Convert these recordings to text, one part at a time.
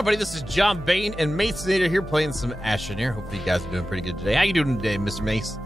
everybody. This is John Bane and Macenator here playing some Astroneer. Hopefully, you guys are doing pretty good today. How you doing today, Mr. Mace?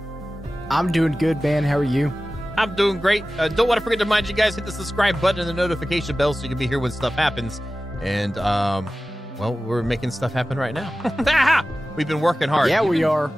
I'm doing good, man. How are you? I'm doing great. Uh, don't want to forget to remind you guys hit the subscribe button and the notification bell so you can be here when stuff happens. And um, well, we're making stuff happen right now. We've been working hard. Yeah, we are.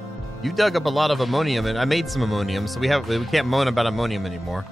You dug up a lot of ammonium, and I made some ammonium, so we have we can't moan about ammonium anymore.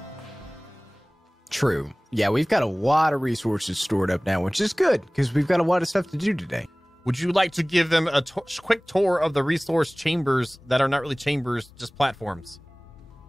True. Yeah, we've got a lot of resources stored up now, which is good because we've got a lot of stuff to do today. Would you like to give them a t- quick tour of the resource chambers that are not really chambers, just platforms?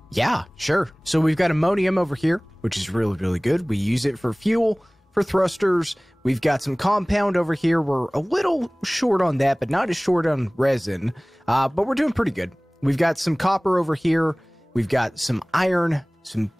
Yeah, sure. So we've got ammonium over here, which is really, really good. We use it for fuel, for thrusters. We've got some compound over here. We're a little short on that, but not as short on resin. Uh, but we're doing pretty good. We've got some copper over here. We've got some iron, some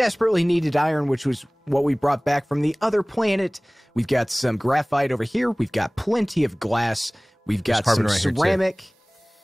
desperately needed iron, which was what we brought back from the other planet. We've got some graphite over here. We've got plenty of glass. We've got some right ceramic.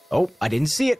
Oh, I didn't see it.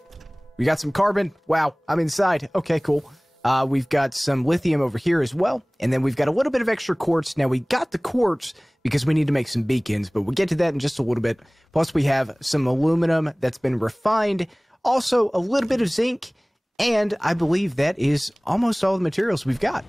We got some carbon. Wow, I'm inside. Okay, cool. Uh, we've got some lithium over here as well. And then we've got a little bit of extra quartz. Now, we got the quartz because we need to make some beacons, but we'll get to that in just a little bit. Plus, we have some aluminum that's been refined. Also, a little bit of zinc and I believe that is almost all the materials we've got.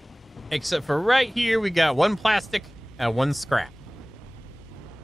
Except for right here, we got one plastic and one scrap.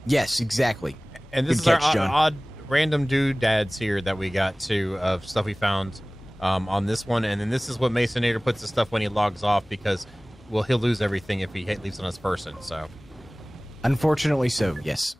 Yes, exactly. And this Good is catch, our odd, odd, random doodads here that we got to of stuff we found um, on this one. And then this is what Macenator puts the stuff when he logs off because, well, he'll lose everything if he leaves on his person. So, unfortunately, so yes.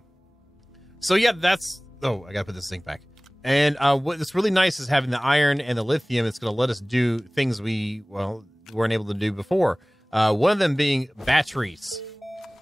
so yeah, that's. Oh, I gotta put this thing back. And uh, what's really nice is having the iron and the lithium. It's going to let us do things we well weren't able to do before. Uh, one of them being batteries,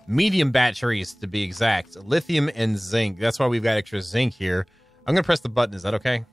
medium batteries to be exact, lithium and zinc. That's why we've got extra zinc here. I'm going to press the button. Is that okay?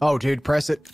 Oh, dude, press it.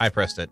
I pressed it.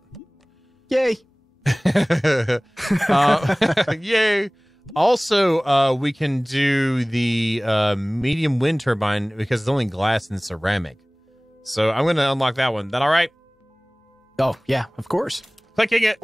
Yay! uh, yay! Also, uh, we can do the uh, medium wind turbine because it's only glass and ceramic. So I'm going to unlock that one. That all right? Oh yeah, of course. Clicking it.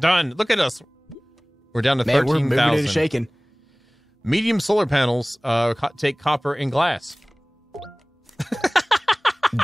Done. Look at us. We're down to Man, thirteen thousand. Shaking. Medium solar panels uh, take copper and glass.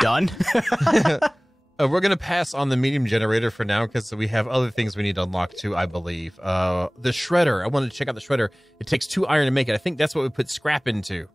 Done. Uh, we're going to pass on the medium generator for now because we have other things we need to unlock too, I believe. Uh, the shredder. I wanted to check out the shredder. It takes two iron to make it. I think that's what we put scrap into.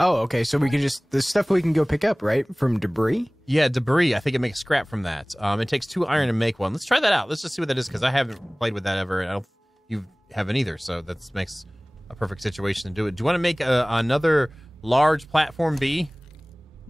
Oh, okay. So we can just the stuff we can go pick up, right, from debris. Yeah, debris. I think it makes scrap from that. Um, it takes two iron to make one. Let's try that out. Let's just see what that is because I haven't played with that ever, and I don't. You haven't either, so that makes a perfect situation to do it. Do you want to make a, another large platform B?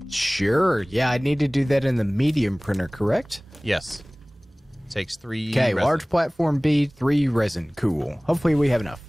Sure. Yeah, I need to do that in the medium printer, correct? Yes. Takes three. Okay, large platform B, three resin. Cool. Hopefully we have enough.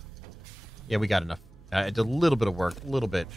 Yeah, we got enough. Uh, I did a little bit of work, a little bit.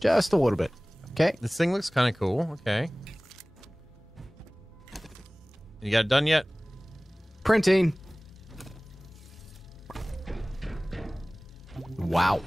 Just a little bit. Okay. This thing looks kind of cool. Okay. You got it done yet? Printing. Wow.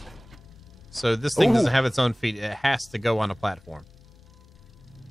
So this thing Ooh. doesn't have its own feet. It has to go on a platform.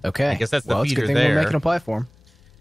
Okay. I guess that's the well, feeder good thing there. We're making a platform.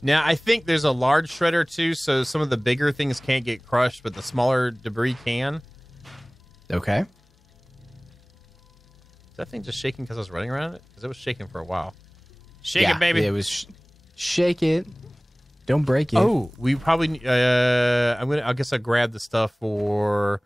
Now I think there's a large shredder too, so some of the bigger things can't get crushed, but the smaller debris can. Okay. Is that thing just shaking because I was running around it? Because it was shaking for a while. Shake yeah, it, baby. It was. Sh- shake it. Don't break it. Oh, we probably. Uh, I'm gonna. I guess I grab the stuff for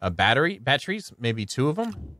a battery, batteries, maybe two of them.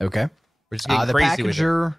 Okay. We're just getting uh, the crazy packager,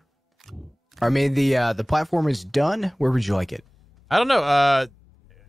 I mean the uh, the platform is done. Where would you like it? I don't know. Uh,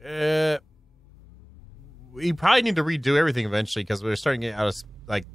uh, we probably need to redo everything eventually because we're starting to get out of like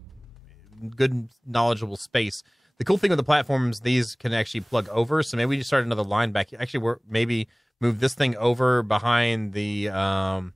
good knowledgeable space. The cool thing with the platforms, these can actually plug over. So maybe we just start another line back. Actually, we're maybe move this thing over behind the um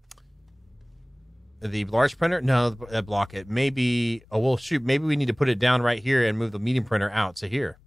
the large printer? No, that block it. Maybe. Oh well, shoot. Maybe we need to put it down right here and move the medium printer out to here.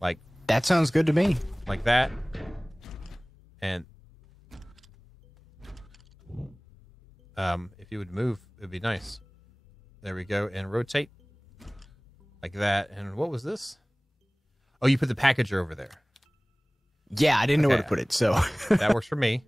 Like that sounds good to me. Like that. And um, if you would move, it'd be nice. There we go, and rotate like that. And what was this? Oh, you put the packager over there. Yeah, I didn't okay. know where to put it, so that works for me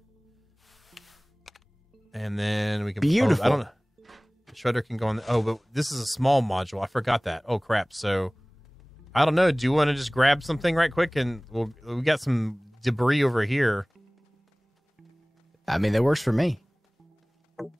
and then we can. Beautiful. Oh, I don't know. shredder can go on. The, oh, but this is a small module. I forgot that. Oh crap. So I don't know. Do you want to just grab something right quick and we'll we got some debris over here. I mean, that works for me.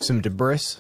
Some debris.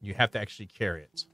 You have to actually carry it.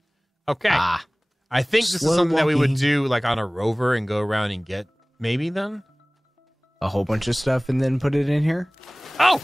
Okay. Ah, I think this is something that we would do like on a rover and go around and get maybe then. a whole bunch of stuff and then put it in here. Oh,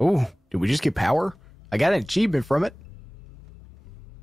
Oh, did we just get power? I got an achievement from it.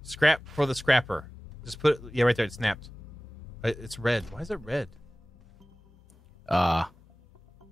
scrap for the scrapper. Just put it. Yeah, right there. It snapped. Uh, It's red. Why is it red? Uh,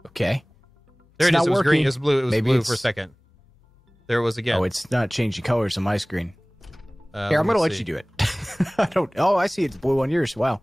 okay. There It's it is. It was green. It was blue. It was Maybe blue it's- for a second. There it was again. Oh, it's not changing colors on my screen. Uh, Here, I'm gonna let you do it. I don't. Oh, I see it's blue on yours. Wow.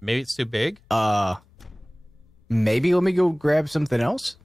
Maybe it's too big. Uh, maybe let me go grab something else.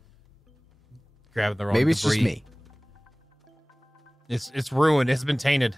Grab the wrong. maybe it's debris. just me. It's it's ruined. It's been tainted.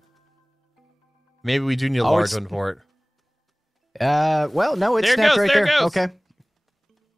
Maybe we do need a Oh, large it's- one for it. Uh, well, no, it's There it goes, right there there. it goes. Okay.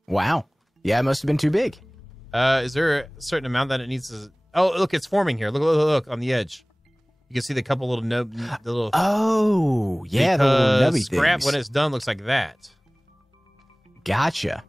Wow. Yeah, it must have been too big. Uh, is there a certain amount that it needs to? Oh, look, it's forming here. Look, look, look, look on the edge. You can see the couple little no, the little Oh, yeah, the little because nubby scrap things. when it's done looks like that. Gotcha.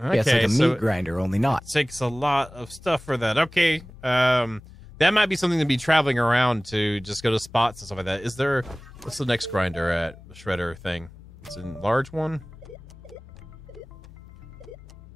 Okay, yeah, it's like a meat grinder, only not. it takes a lot of stuff for that. Okay, um, that might be something to be traveling around to just go to spots and stuff like that. Is there? What's the next grinder at the shredder thing? It's a large one.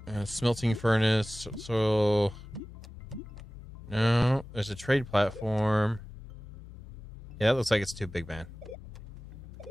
Uh, smelting furnace. So no, there's a trade platform. Yeah, it looks like it's too big, man.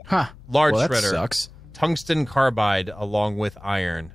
Huh. Large well, that shredder. sucks. tungsten carbide along with iron.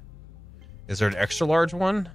Is there an extra large one?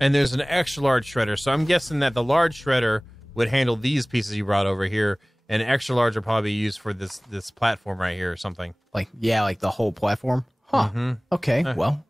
And there's an extra large shredder. So I'm guessing that the large shredder would handle these pieces you brought over here, and extra large would probably be used for this this platform right here or something. Like, yeah, like the whole platform. Huh. hmm Okay. Well,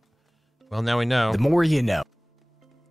Well, now we know. the more you know.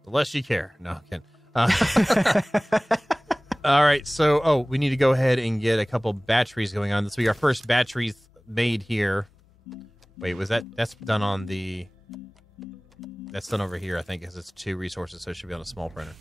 The less you care. No, kidding. Uh, all right. So, oh, we need to go ahead and get a couple batteries going on. This will be our first batteries made here. Wait, was that? That's done on the. That's done over here, I think, because it's two resources, so it should be on a small printer.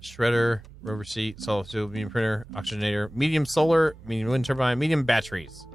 Shredder, rover seat, solid steel, medium printer, oxygenator, medium solar, medium wind turbine, medium batteries.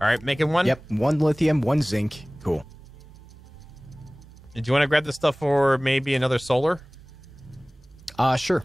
All right, making one. Yep. One lithium, one zinc. Cool. Do you want to grab the stuff for maybe another solar? Uh, sure.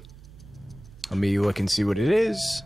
Let me look and see what it is.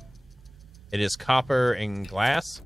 It is copper and glass.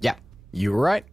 Yeah. You were right.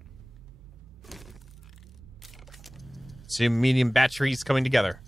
Two medium batteries coming together.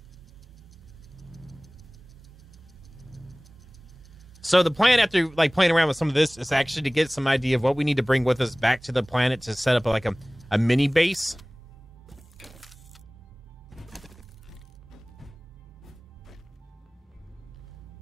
So the plan after like playing around with some of this is actually to get some idea of what we need to bring with us back to the planet to set up like a, a mini base.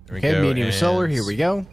There Okay, medium and- solar. Here we go.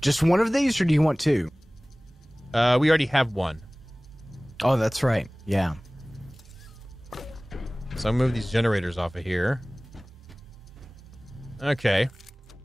Just one of these, or do you want two? Uh, we already have one. Oh, that's right. Yeah. So I'll move these generators off of here. Okay.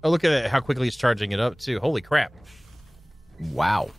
Oh, look at it, how quickly it's charging it up, too. Holy crap. Wow.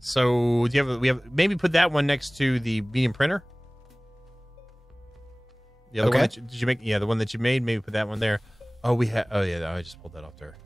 So do you have we have maybe put that one next to the medium printer? The other one that you, did you make? Yeah, the one that you made. Maybe put that one there. Oh, we had. Oh yeah, I just pulled that off there.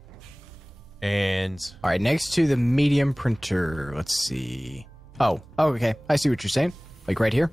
And All right, next to the medium printer. Let's see. Oh, oh, okay. I see what you're saying. Like right here.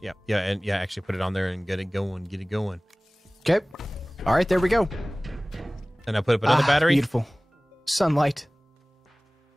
Yeah, yeah, and yeah, actually put it on there and get it going, get it going. Okay. All right, there we go. And I put up another Ah, battery. Beautiful. Sunlight.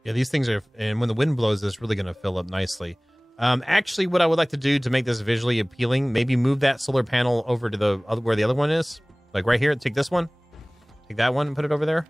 Yeah, these things are, and when the wind blows, it's really going to fill up nicely. Um, actually, what I would like to do to make this visually appealing, maybe move that solar panel over to the other, where the other one is, like right here. Take this one, take that one, and put it over there.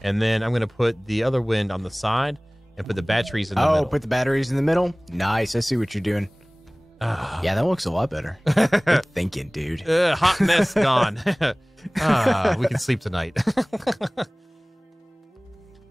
And then I'm going to put the other wind on the side and put the batteries in the Oh, middle. put the batteries in the middle. Nice. I see what you're doing. Ah. yeah, that looks a lot better. Good thinking, dude. Uh, hot mess gone. ah, we can sleep tonight.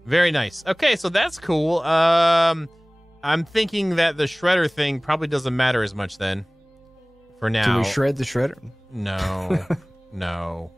Very nice. Okay, so that's cool. Um, I'm thinking that the shredder thing probably doesn't matter as much then. For now, Do we shred the shredder? no, no.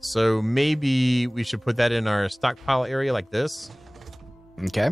So maybe we should put that in our stockpile area like this. Okay.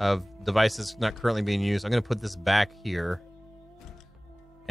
of devices not currently being used. I'm going to put this back here.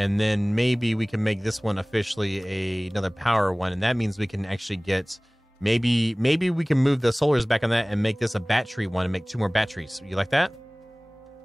And then maybe we can make this one officially a, another power one. And that means we can actually get maybe maybe we can move the solars back on that and make this a battery one and make two more batteries. You like that?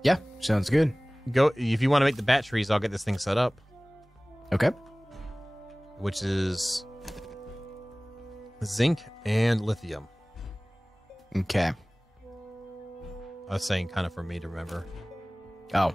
Yeah, sounds good. Go if you want to make the batteries, I'll get this thing set up. Okay. Which is zinc and lithium. Okay. I was saying kind of for me to remember. Oh,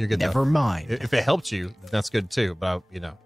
You're good. never mind. If it helped you, that's good too. But I, you know,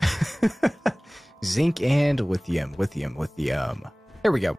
Zinc and lithium, lithium, lithium. There we go.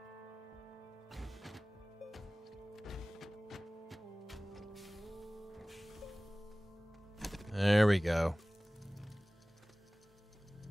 there we go.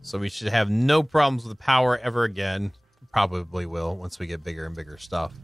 So we should have no problems with the power ever again. Probably will once we get bigger and bigger stuff.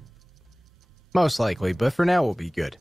Most likely, but for now we'll be good.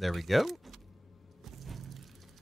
There we go.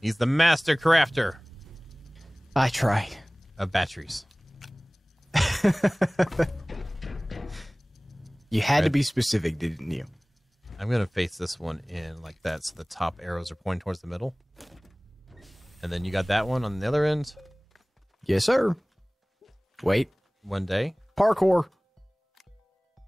He's the master crafter I tried. of batteries. You had to be specific, didn't you? I'm gonna face this one in like that, so the top arrows are pointing towards the middle. And then you got that one on the other end. Yes, sir. Wait, One day, parkour.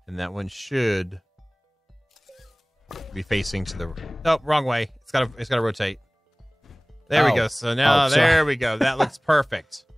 and that one should be facing to the. Oh, wrong way. It's got to. It's got to rotate. There we Oh. go. So now Oh, there we go. That looks perfect.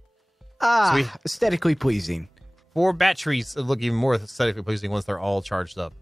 Ah, Sweet. aesthetically pleasing. Four batteries look even more aesthetically pleasing once they're all charged up.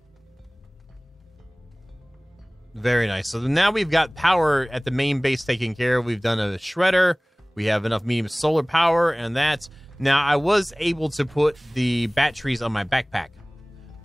Very nice. So now we've got power at the main base taken care of. We've done a shredder. We have enough medium solar power, and that's now I was able to put the batteries on my backpack.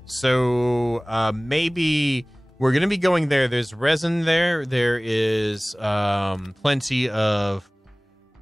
So uh, maybe we're going to be going there. There's resin there. There is um, plenty of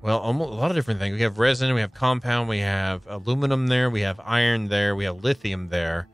well, almost a lot of different things. We have resin, we have compound, we have aluminum there, we have iron there, we have lithium there,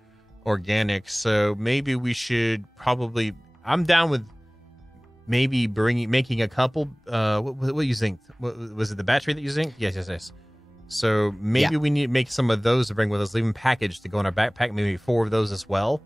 organic. So maybe we should probably. I'm down with maybe bringing making a couple. Uh, what, what, what you think? What, was it the battery that you think? Yes, yes, yes. So maybe we need to make some of those to bring with us, leave them packaged to go in our backpack. Maybe four of those as well.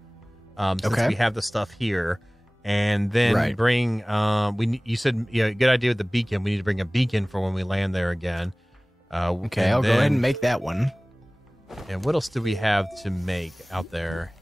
Um, since Okay. we have the stuff here, and then Right. bring. Um, we you said yeah, good idea with the beacon. We need to bring a beacon for when we land there again. Uh, Okay, I'll go ahead and make that one. and what else do we have to make out there?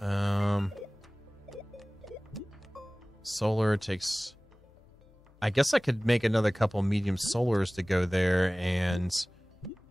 Um, solar takes. I guess I could make another couple medium solars to go there and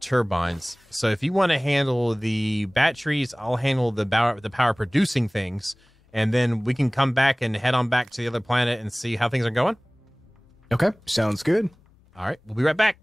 turbines. So if you want to handle the batteries, I'll handle the power, the power producing things, and then we can come back and head on back to the other planet and see how things are going. Okay, sounds good. All right, we'll be right back.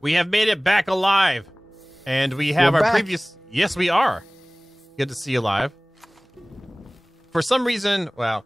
We have made it back alive, and we have We're our back. previous. Yes, we are. Good to see you live. For some reason, well,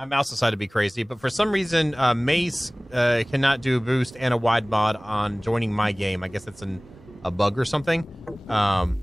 my mouse decided to be crazy, but for some reason, uh, Mace uh, cannot do a boost and a wide mod on joining my game. I guess it's an, a bug or something. Um,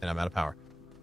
and I'm out of power,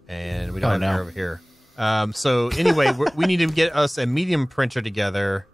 and we don't Oh, have no. power over here. Um, so anyway, we need to get us a medium printer together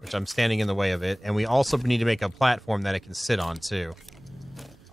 which I'm standing in the way of it, and we also need to make a platform that it can sit on too.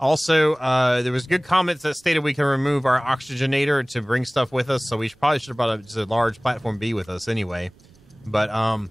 Also, uh, there was good comments that stated we can remove our oxygenator to bring stuff with us, so we should, probably should have brought a, just a large platform B with us anyway. But um,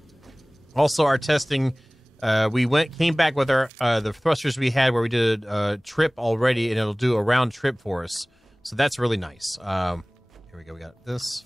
also our testing, uh, we went came back with our uh, the thrusters we had where we did a trip already, and it'll do a round trip for us. So that's really nice. Um, here we go. We got this.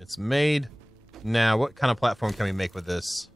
It's made. Now, what kind of platform can we make with this?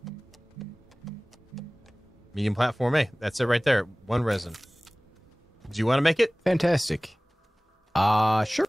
Medium platform A. That's it right there. One resin. Do you want to make it? Fantastic. Uh, sure.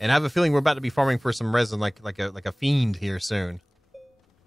And I have a feeling we're about to be farming for some resin, like like a like a fiend here soon.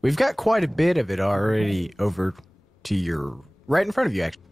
We've got quite a bit of it already over to your right in front of you, actually.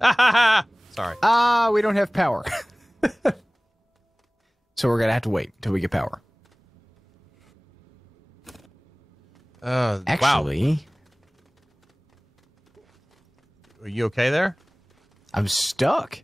Sorry. Ah, we don't have power. so we're gonna have to wait until we get power. Uh, wow. Actually, Are you okay there? I'm stuck.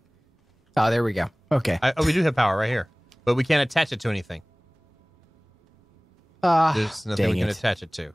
Oh, there we go. Okay. I, oh, we do have power right here, but we can't attach it to anything. Ah, There's nothing we can it. attach it to.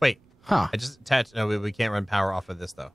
Wait, Huh. I just attached. No, we, we can't run power off of this though.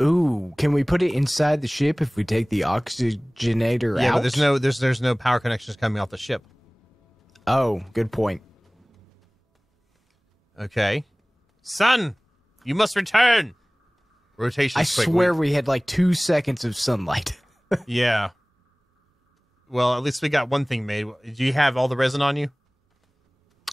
Ooh, can we put it inside the ship if we take the oxygenator Yeah, out? but there's no there's there's no power connections coming off the ship. Oh, good point. Okay, son, you must return. Rotation. I quick. swear We- we had like two seconds of sunlight. yeah. Well, at least we got one thing made. Do you have all the resin on you?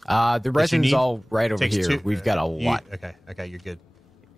Uh, the you resin's all right over here. two- We've got a you- lot. okay, okay, you're good.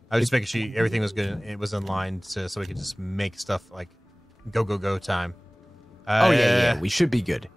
I was just making sure everything was good. and It was in line, so, so we could just make stuff like go go go time. Uh, oh yeah, yeah, we should be good.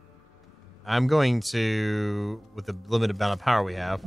I'm going to with the limited amount of power we have.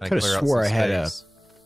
Kinda Coulda swore I had a-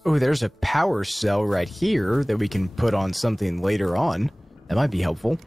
Oh, there's a power cell right here that we can put on something later on. That might be helpful.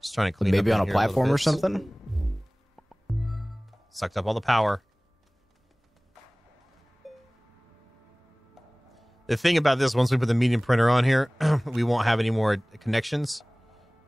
Just trying to clean Maybe up on a platform or something. Sucked up all the power. The thing about this, once we put the medium printer on here, we won't have any more connections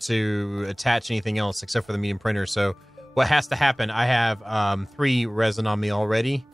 to attach anything else except for the medium printer. So what has to happen? I have um, three resin on me already.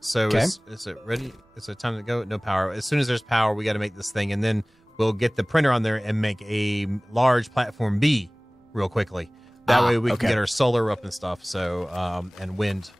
So Okay. is, is it ready? Is it time to go? No power. As soon as there's power, we got to make this thing, and then we'll get the printer on there and make a large platform B real quickly. That Ah, way we okay. can get our solar up and stuff. So um, and wind,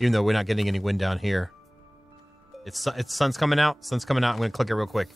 even though we're not getting any wind down here. It's it's sun's coming out. Sun's coming out. I'm gonna click it real quick.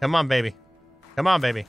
Come on, baby. Come on, baby.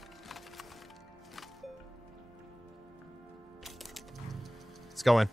Going.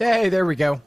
Hey, there we go.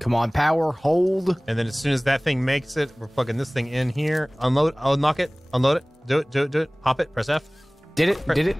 Come on, power, hold. And then as soon as that thing makes it, we're plugging this thing in here. Unload, unlock it, unload it, do it, do it, do it. Pop it, press F. Did it? Did it?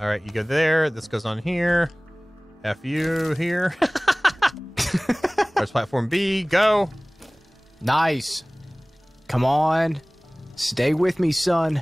All right, you go there. This goes on here. F you here. Press platform B. Go. Nice. Come on. Stay with me, son.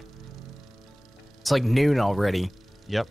It's like noon already. Yep.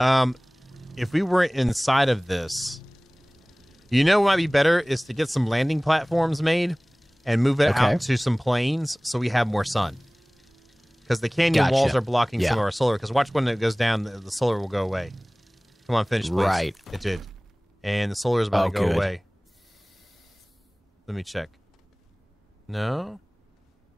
Um, if we were inside of this, you know, what might be better is to get some landing platforms made and move it Okay. out to some planes so we have more sun. Because the canyon Gotcha. walls are blocking some of our solar. Because watch when it goes down, the, the solar will go away. Come on, finish, please. Right. It did, and the solar is about Oh, to go good. away. Let me check. No.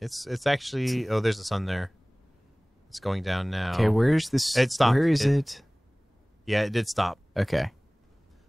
It's it's actually oh there's the sun there. It's going down now. Okay, where's this? It stopped. Where is It- it? yeah, it did stop. Okay.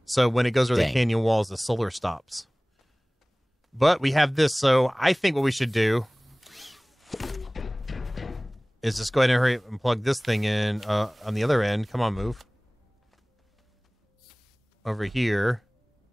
So when it goes over the canyon walls, the solar stops. But we have this, so I think what we should do is just go ahead and hurry up and plug this thing in uh, on the other end. Come on, move over here,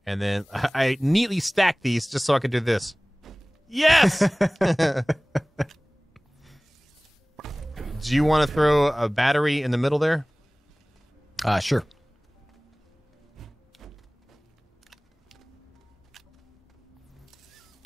and then I, I neatly stack these just so I can do this. Yes. do you want to throw a battery in the middle there? Uh, sure.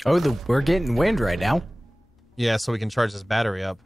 Oh, the we're getting wind right now. Yeah, so we can charge this battery up.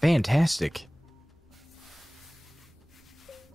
Fantastic.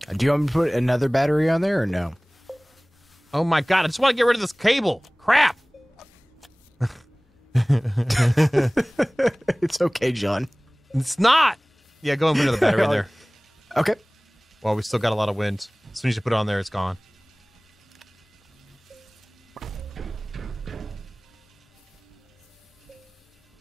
Uh, Do you want me to put another battery on there or no? Oh my god, I just want to get rid of this cable. Crap. It's okay, John. It's not. Yeah, go and put another battery in there. Okay. Well, we still got a lot of wind. As soon as you put it on there, it's gone.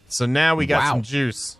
So now we got Wow. some juice.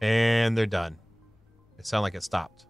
And they're done. It sounded like it stopped.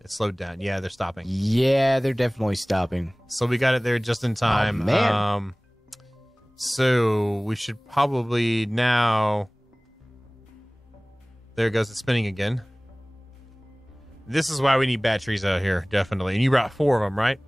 It slowed down. Yeah, they're stopping. Yeah, they're definitely stopping. So we got it there just in time. man. Um so we should probably now There it goes it spinning again. This is why we need batteries out here, definitely. And you brought four of them, right?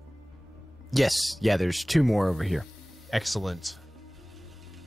Yes. Yeah, there's two more over here. Excellent.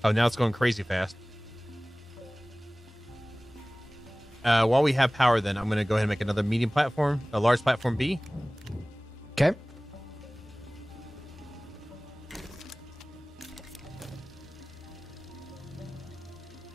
Oh, now it's going crazy fast. Uh, while we have power, then I'm going to go ahead and make another medium platform, a large platform B. Okay.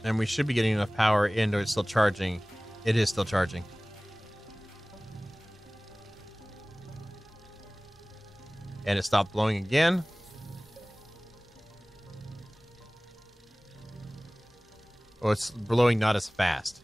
And we should be getting enough power in, or it's still charging. It is still charging. And it stopped blowing again. Oh, it's blowing not as fast,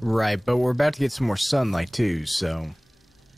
Right, but we're about to get some more sunlight too, so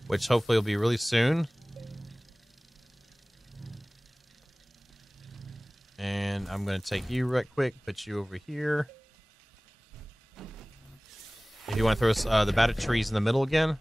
which hopefully will be really soon. And I'm going to take you right quick, put you over here. You want to throw uh, the battered trees in the middle again.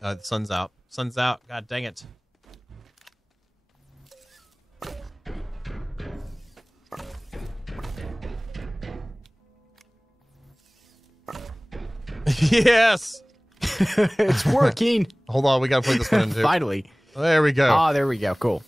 Uh, the sun's out. Sun's out. God dang it. yes. it's working. Hold on, we gotta put this one in too. Finally. There we go. Ah, there we go. Cool.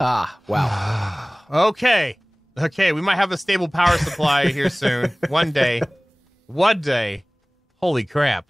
Ah, wow. Okay. Okay, we might have a stable power supply here soon. One day. One day. Holy crap.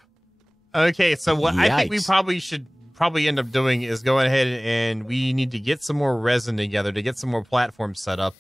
Okay, so what I think we probably should probably end up doing is going ahead and we need to get some more resin together to get some more platforms set up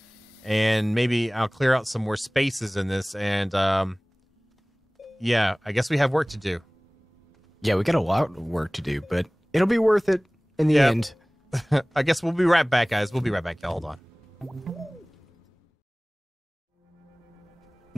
and maybe I'll clear out some more spaces in this and um yeah, I guess we have work to do. yeah, we got a lot of work to do, but it'll be worth it in the Yep. end. I guess we'll be right back guys. We'll be right back. Y'all Hold on.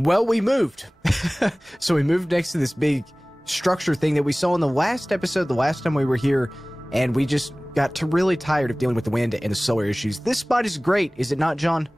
Well, we moved. so we moved next to this big structure thing that we saw in the last episode, the last time we were here, and we just got to really tired of dealing with the wind and the solar issues. This spot is great, is it not, John?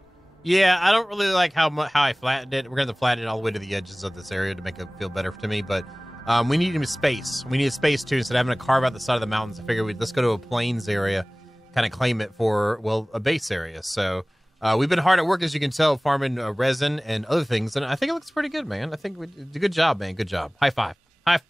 Yeah, I don't really like how how I flattened it. We're going to flatten it all the way to the edges of this area to make it feel better to me. But um, we need space. We need space too. Instead of having to carve out the side of the mountains, I figured we'd let's go to a plains area, kind of claim it for well a base area. So uh, we've been hard at work, as you can tell, farming uh, resin and other things, and I think it looks pretty good, man. I think we did a good job, man. Good job. High five. High.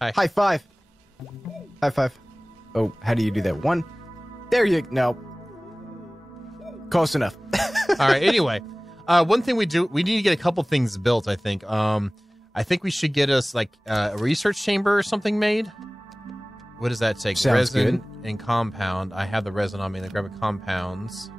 High. High five. High five. Oh, how do you do that? One. There you no. Close enough. All right. Anyway, uh, one thing we do, we need to get a couple things built. I think. Um, I think we should get us like uh, a research chamber or something made. What does that take? Sounds resin good. and compound. I have the resin on me. Let grab a compounds.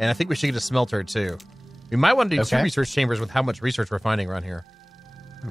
And I think we should get a smelter too. We might want to do two research chambers with how much research we're finding around here.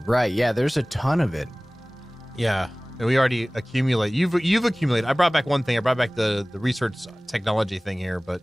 right, yeah, there's a ton of it. Yeah, and we already accumulate. You've you've accumulated. I brought back one thing. I brought back the the research technology thing here, but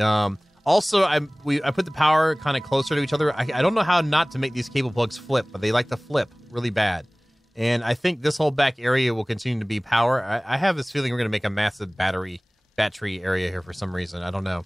um, also I we I put the power kind of closer to each other. I, I don't know how not to make these cable plugs flip, but they like to flip really bad. And I think this whole back area will continue to be power. I, I have this feeling we're going to make a massive battery battery area here for some reason. I don't know,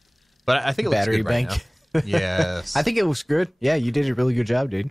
but I think it looks Battery good right bank. now. yes, I think it looks good. Yeah, you did a really good job, dude.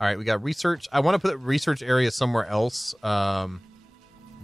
All right, we got research. I want to put research area somewhere else, um,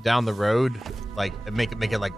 down the road, like make it make it like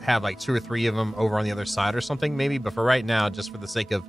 have like two or three of them over on the other side or something, maybe. But for right now, just for the sake of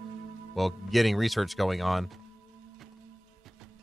well, getting research going on.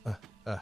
Uh, uh.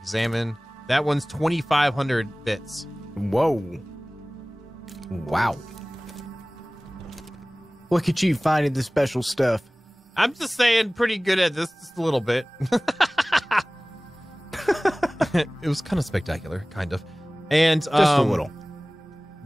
Examine. That one's twenty five hundred bits. Whoa. Wow. Look at you finding the special stuff. I'm just saying, pretty good at this just a little bit. it was kind of spectacular, kind of. And Just a um, little.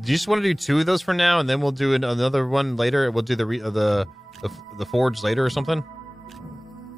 Do you just want to do two of those for now, and then we'll do an, another one later? We'll do the re, uh, the, the the forge later or something.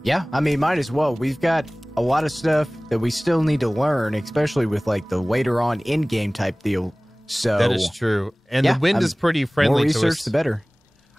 Yeah, I mean, might as well. We've got a lot of stuff that we still need to learn, especially with like the later on in-game type deal. So that is true, and yeah, the wind I'm- is pretty more friendly to research, us. the better.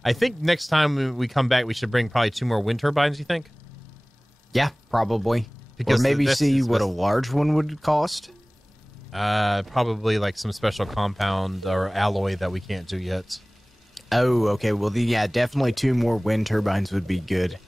I think next time we come back, we should bring probably two more wind turbines. You think? Yeah, probably. Because or maybe this see what a large one would cost. Uh, probably like some special compound or alloy that we can't do yet. Oh, okay. Well, the, yeah, definitely two more wind turbines would be good.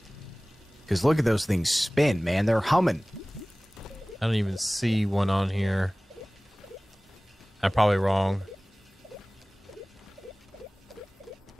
Because look at those things spin, man. They're humming. I don't even see one on here. I'm probably wrong.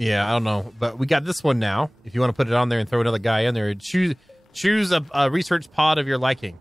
Yeah, I don't know, but we got this one now. If you want to put it on there and throw another guy in there, choose choose a, a research pod of your liking.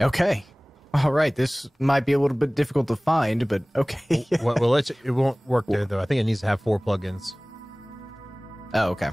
Okay. All right. This might be a little bit difficult to find, but okay. well, we'll let you, it won't work there though. I think it needs to have four plugins. oh, okay.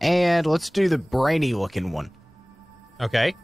And let's do the brainy looking one. Okay.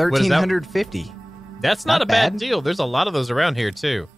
Thirteen hundred fifty. That's not, Not a bad. bad. deal. There's a lot of those around here too.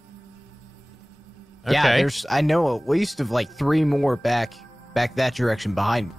Okay. Yeah, there's I know at least of like three more back back that direction behind me.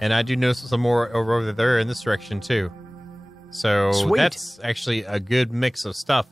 and I do know some more over there in this direction too. So Sweet. that's actually a good mix of stuff.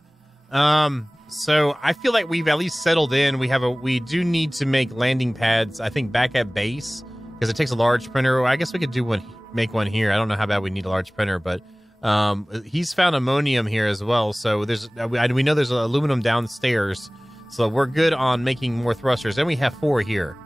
Um, so I feel like we've at least settled in. We have a we do need to make landing pads. I think back at base because it takes a large printer. I guess we could do one, make one here. I don't know how bad we need a large printer, but um, he's found ammonium here as well. So there's uh, we, we know there's aluminum downstairs. So we're good on making more thrusters, and we have four here.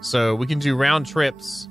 So we can do round trips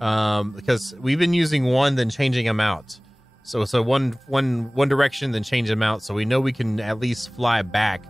um, because we've been using one, then changing them out. So so one one one direction, then change them out. So we know we can at least fly back,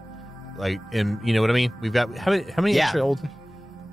like and you know what I mean. We've got how many how many Yeah. extra old?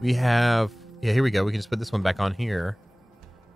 We have yeah. Here we go. We can just put this one back on here,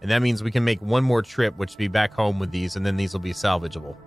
and that means we can make one more trip, which would be back home with these, and then these will be salvageable,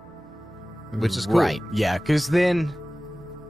which is cool. Right. Yeah, because then,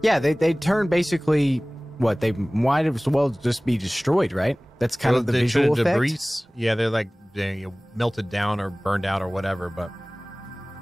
yeah, they they turn basically what they might as well just be destroyed, right? That's kind So of the visual effect, debris. Yeah, they're like they melted down or burned out or whatever, but.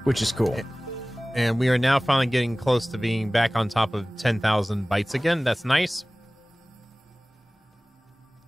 which is cool. and we are now finally getting close to being back on top of 10,000 bytes again. That's nice.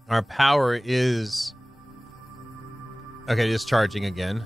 Our power is okay, just charging again.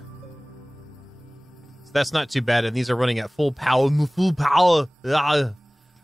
So that's not too bad, and these are running at full power. Full power. Ah.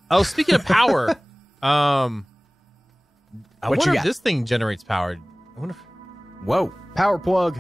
Oh, speaking of power, um, I What wonder if this thing generates power. I wonder. If, Whoa, power plug.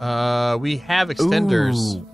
uh, we have extenders. Ooh.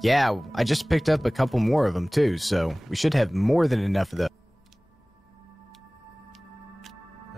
Yeah, I just picked up a couple more of them too, so we should have more than enough of those.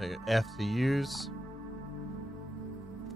Uh, F to use.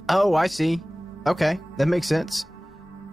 Oh, I see. Okay, that makes sense.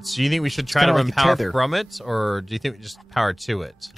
So you think we should try to run like power tether. from it, or do you think we just power to it?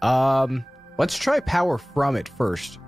Um, let's try power from it first.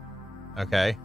Okay.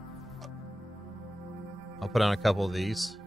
I'll put on a couple of these.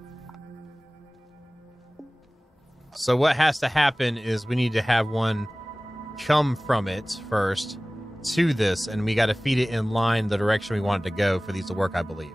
So what has to happen is we need to have one come from it first to this, and we got to feed it in line the direction we want it to go for these to work, I believe.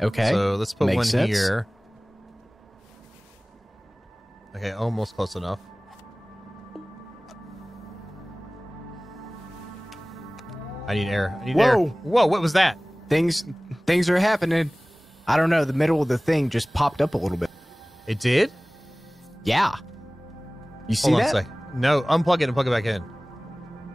Okay. So let's put Makes one sense. here. Okay, almost close enough. I need air. I need air. Whoa. Whoa! What was that? things things are happening. I don't know. The middle of the thing just popped up a little bit. It did. Yeah. You see Hold on that? a sec. No, unplug it and plug it back in.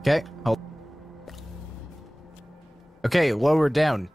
Okay. Hold. Okay, lower down.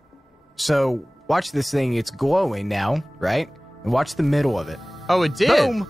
So watch this thing. It's glowing now, right? And watch the middle of it. Oh, it did. Boom.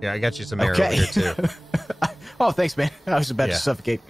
Yeah, I got you some air over Okay. here too. Oh, thanks, man. I was about Yeah. to suffocate.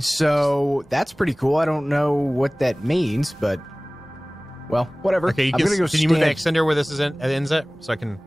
So that's pretty cool. I don't know what that means, but well, whatever. Okay, you I'm can, gonna go can you move the stand- extender where this is in, it ends at, so I can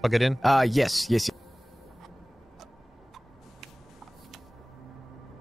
plug it in? Uh, yes, yes. yes.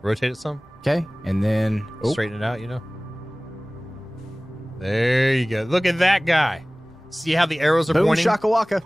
Rotate it some, Okay, and then oh, straighten it out. You know. There you go. Look at that guy. See how the arrows are boom pointing? shakalaka.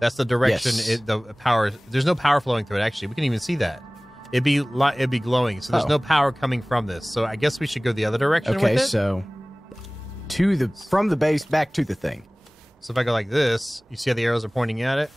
That's the direction Yes. it, the power. There's no power flowing through it. Actually, we can even see that. It'd be li- it'd be glowing. So there's Oh. no power coming from this. So I guess we should go the other direction Okay, with it. so to the from the base back to the thing. So if I go like this, you see how the arrows are pointing at it.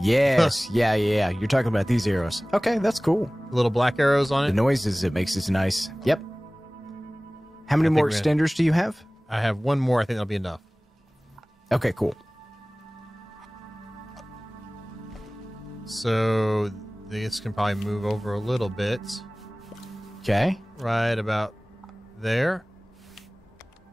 Yes, yeah, yeah, yeah. You're talking about these arrows. Okay, that's cool. Little black arrows on it. The noises it makes is nice. Yep. How many more extenders do you have? I have one more. I think that'll be enough. Okay, cool. So this can probably move over a little bit, Okay. right about there,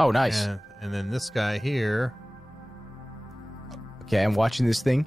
Oh, nice. and, and then this guy here. Okay, I'm watching this thing.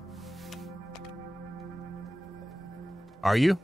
Are you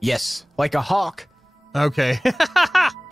Yes, like a hawk. okay?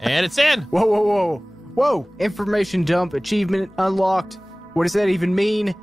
and it's in. Whoa, whoa, whoa. Whoa, information dump achievement unlocked. What does that even mean?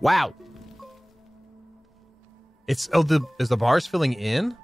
Wow. It's oh the is the bars filling in?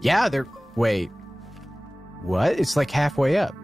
Yeah, they're. Wait. What? It's like halfway up.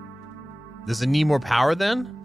Does it need more power then?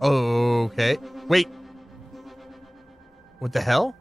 Okay. Wait. What the hell?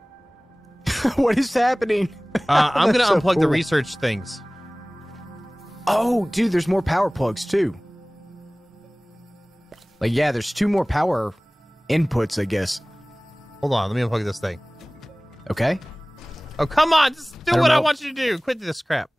what is happening? Uh, I'm gonna so unplug the research things. Oh, dude, there's more power plugs too. Like, yeah, there's two more power inputs, I guess. Hold on, let me unplug this thing. Okay. Oh come on, just do I what I want you to do. Quit this crap.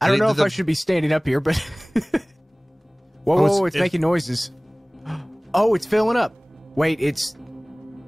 I don't know if I should be standing up here, but. whoa, Oh, whoa, it's- whoa, it's, it's- making noises. Oh, it's filling up. Wait, it's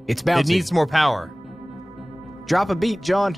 it's bouncing. It needs more power. Drop a beat, John.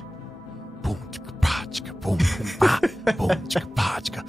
Boom, chicka, pa, chicka, boom, boom, boom, chicka, pa, chicka.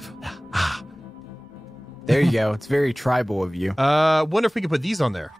There you go. It's very tribal of you. Uh, wonder if we could put these on there.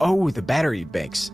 Oh, the battery banks.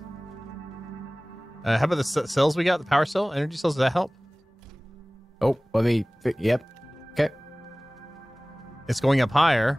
Uh, how about the c- cells we got? The power cell, energy cells. Does that help? Oh, let me. Yep. Okay. It's going up higher.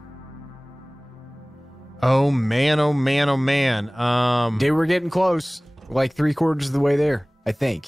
Oh man! Oh man! Oh man! Um, Dude, we're getting close. Like three quarters of the way there, I think.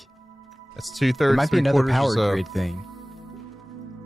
that's two thirds. might be another power so. grid thing.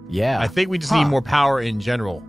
Yeah. I think we just Huh. need more power in general.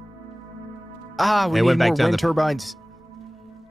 ah, we need went back more down wind the- turbines.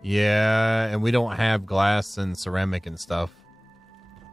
Yeah, and we don't have glass and ceramic and stuff.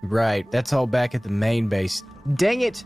Right. That's all back at the main base. Dang it.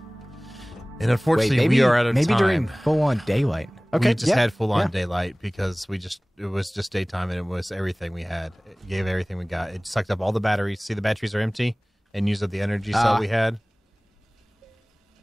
And Wait, unfortunately, maybe, we are out of maybe time. during full on daylight. Okay. we just yeah, had full on yeah. daylight because we just it was just daytime and it was everything we had. It gave everything we got. It sucked up all the batteries. See, the batteries are empty and used up the energy cell Ah. we had.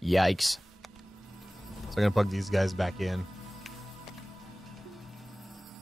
Yikes. I'm gonna plug these guys back in.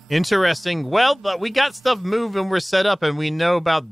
Interesting. Well, but we got stuff moving. We're set up, and we know about.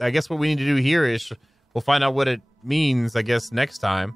I guess what we need to do here is we'll find out what it means. I guess next time.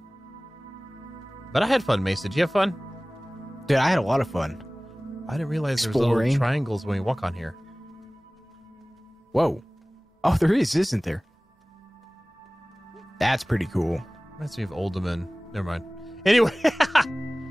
But I had fun, Mace. Did you have fun? Dude, I had a lot of fun. I didn't realize there was little triangles when we walk on here. Whoa. Oh, there is, isn't there? That's pretty cool. Reminds me of Olderman. Never mind. Anyway,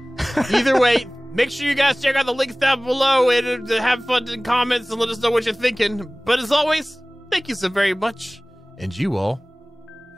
either way, make sure you guys check out the links down below and uh, have fun in comments and let us know what you're thinking. But as always, thank you so very much, and you all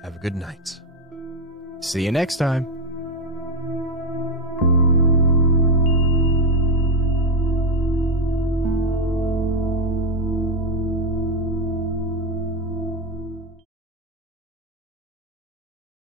have a good night. See you next time.